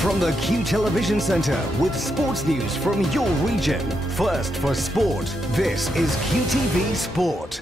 from the Q Television Centre with sports news from your region. First for sport, this is QTV Sport.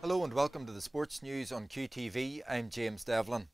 Hello and welcome to the sports news on QTV. I'm James Devlin.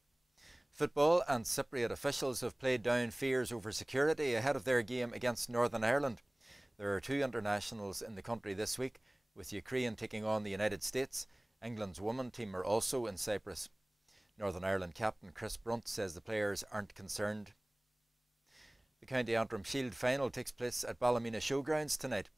Football and Cypriot officials have played down fears over security ahead of their game against Northern Ireland. There are two internationals in the country this week, with Ukraine taking on the United States. England's women team are also in Cyprus. Northern Ireland captain Chris Brunt says the players aren't concerned. The County Antrim Shield final takes place at Ballymena Showgrounds tonight.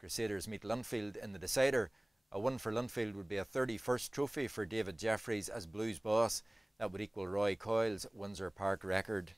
Crusaders meet Linfield in the decider. A win for Linfield would be a 31st trophy for David Jeffries as Blues boss. That would equal Roy Coyle's Windsor Park record.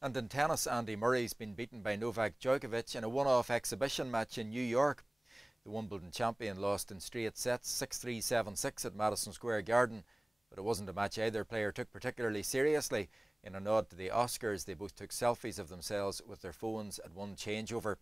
And in tennis, Andy Murray's been beaten by Novak Djokovic in a one-off exhibition match in New York. The Wimbledon champion lost in straight sets 6-3, 7-6 at Madison Square Garden but it wasn't a match either player took particularly seriously. In a nod to the Oscars, they both took selfies of themselves with their phones at one changeover.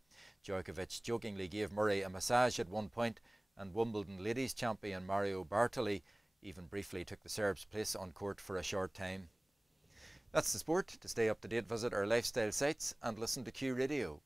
Djokovic jokingly gave Murray a massage at one point, and Wimbledon ladies champion Marion Bartoli even briefly took the Serb's place on court for a short time. That's the sport. To stay up to date, visit our lifestyle sites and listen to Q Radio.